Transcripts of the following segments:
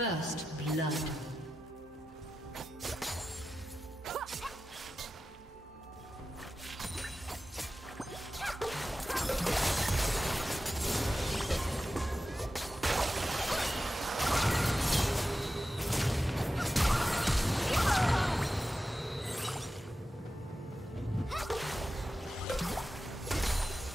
First blood.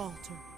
Falter.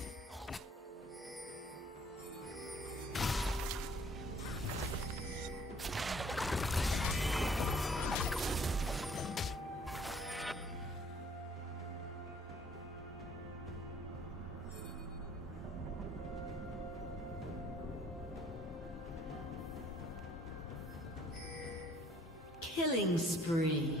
Killing spree.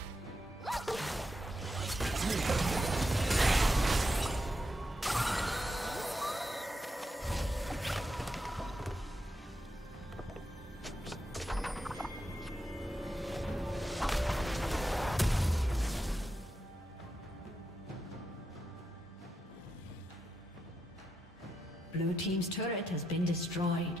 Team's turret has been destroyed.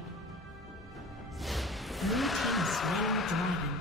Blue dragon.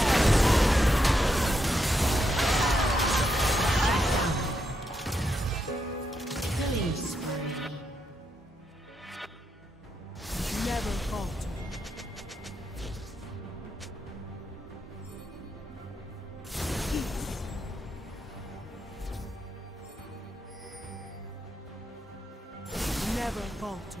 Never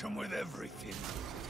him with everything.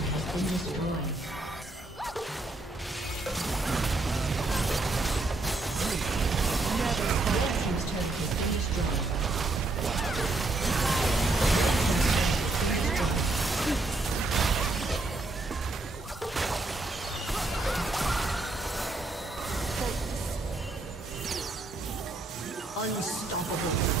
Unstoppable.